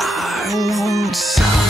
I won't suffer,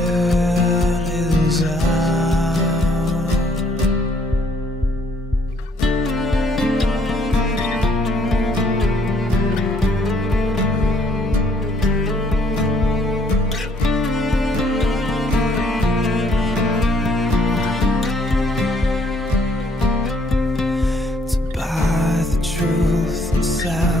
To